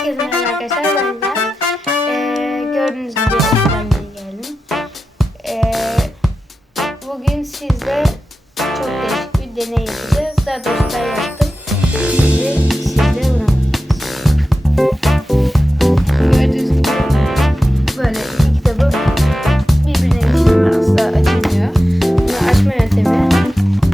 Herkese merhaba arkadaşlar. Ben İlhan. Ee, gördüğünüz gibi ben yeni geldim. Ee, bugün sizle çok değişik bir deney yapacağız. Daha doğrusu